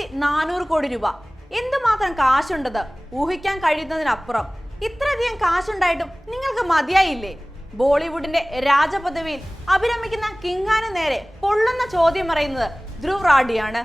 ആയിരത്തി നാനൂറ് കോടി രൂപ. എന്തുമാത്രം കാശുണ്ടത് ഊഹിക്കാൻ കഴിയുന്നതിനപ്പുറം. ഇത്രയധികം കാശുണ്ടായിട്ടും നിങ്ങൾക്ക് മതിയായില്ലേ? ബോളിവുഡിന്റെ രാജപദവിയിൽ അഭിരമിക്കുന്ന കിങ്ങാന് നേരെ പൊള്ളുന്ന ചോദ്യം പറയുന്നത് ധ്രുവ് റാഡിയാണ്.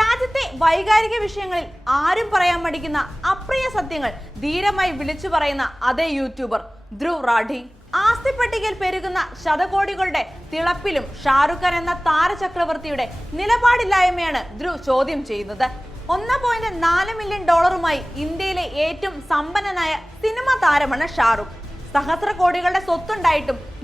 രാജ്യത്തെ വൈകാരിക വിഷയങ്ങളിൽ ആരും പറയാൻ മടിക്കുന്ന അപ്രിയ സത്യങ്ങൾ ധീരമായി വിളിച്ചു പറയുന്ന അതേ യൂട്യൂബർ ധ്രുവ് റാഡി. ആസ്തി പട്ടികയിൽ പെരുകുന്ന ശതകോടികളുടെ തിളപ്പിലും ഷാറുഖ് ഖാൻ എന്ന താരചക്രവർത്തിയുടെ നിലപാടില്ലായ്മയാണ് ധ്രുവ് ചോദ്യം ചെയ്യുന്നത്. ഒന്ന് പോയിന്റ് നാല് മില്യൺ ഡോളറുമായി ഇന്ത്യയിലെ ഏറ്റവും സമ്പന്നനായ സിനിമാ താരമാണ് ഷാറുഖ് സഹസ്ര കോടികളുടെ സ്വത്തുണ്ടായിട്ടും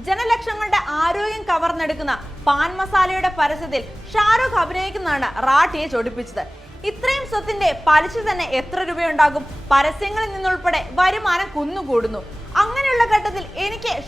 ജനലക്ഷങ്ങളുടെ ആരോഗ്യം കവർന്നെടുക്കുന്ന പാൻ മസാലയുടെ പരസ്യത്തിൽ ഷാറുഖ് അഭിനയിക്കുന്നതാണ് റാട്ടിയെ ചൊടിപ്പിച്ചത്. ഇത്രയും സ്വത്തിന്റെ പലിശ തന്നെ എത്ര രൂപയുണ്ടാകും? പരസ്യങ്ങളിൽ നിന്നുൾപ്പെടെ വരുമാനം കുന്നുകൂടുന്നു. അങ്ങനെയുള്ള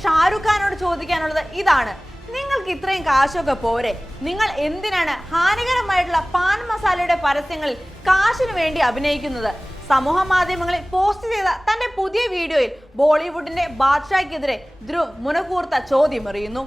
ഷാറുഖ് ഖാനോട് ചോദിക്കാനുള്ളത് ഇതാണ്. നിങ്ങൾക്ക് ഇത്രയും കാശൊക്കെ പോരെ. നിങ്ങൾ എന്തിനാണ് ഹാനികരമായിട്ടുള്ള പാൻ മസാലയുടെ പരസ്യങ്ങളിൽ കാശിനു വേണ്ടി അഭിനയിക്കുന്നത്? സമൂഹ മാധ്യമങ്ങളിൽ പോസ്റ്റ് ചെയ്ത തന്റെ പുതിയ വീഡിയോയിൽ ബോളിവുഡിന്റെ ബാദ്ഷായ്ക്കെതിരെ ധ്രുവ് മുനകൂർത്ത ചോദ്യമെറിയുന്നു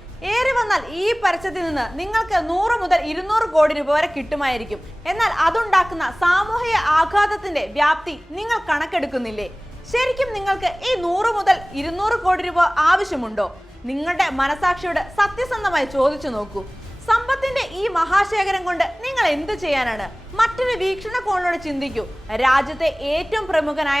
ഏറി വന്നാൽ ഈ പരസ്യത്തിൽ നിന്ന് നിങ്ങൾക്ക് നൂറ് മുതൽ ഇരുന്നൂറ് കോടി രൂപ വരെ കിട്ടുമായിരിക്കും. എന്നാൽ അതുണ്ടാക്കുന്ന സാമൂഹിക ആഘാതത്തിന്റെ വ്യാപ്തി നിങ്ങൾ കണക്കെടുക്കുന്നില്ലേ? ശരിക്കും നിങ്ങൾക്ക് ഈ നൂറ് മുതൽ ഇരുന്നൂറ് കോടി രൂപ ആവശ്യമുണ്ടോ? നിങ്ങളുടെ മനസാക്ഷിയോട് സത്യസന്ധമായി ചോദിച്ചു നോക്കൂ. സമ്പത്തിന്റെ ഈ മഹാശേഖരം കൊണ്ട് നിങ്ങൾ എന്ത് ചെയ്യാനാണ്? മറ്റൊരു വീക്ഷണകോണിലൂടെ ചിന്തിക്കൂ. രാജ്യത്തെ ഏറ്റവും പ്രമുഖനായ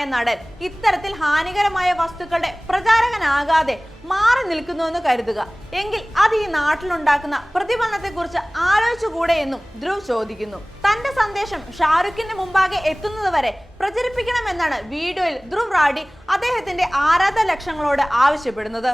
നടൻ ഇത്തരത്തിൽ ഹാനികരമായ വസ്തുക്കളുടെ പ്രചാരകനാകാതെ മാറി നിൽക്കുന്നുവെന്ന് കരുതുക. എങ്കിൽ അത് ഈ നാട്ടിലുണ്ടാക്കുന്ന പ്രതിഫലനത്തെക്കുറിച്ച് ആലോചിച്ചുകൂടെ എന്നും ധ്രുവ് ചോദിക്കുന്നു. തന്റെ സന്ദേശം ഷാറുഖിന്റെ മുമ്പാകെ എത്തുന്നത് എത്തുന്നതുവരെ പ്രചരിപ്പിക്കണമെന്നാണ് വീഡിയോയിൽ ധ്രുവ് റാഡി അദ്ദേഹത്തിന്റെ ആരാധ ലക്ഷങ്ങളോട് ആവശ്യപ്പെടുന്നത്.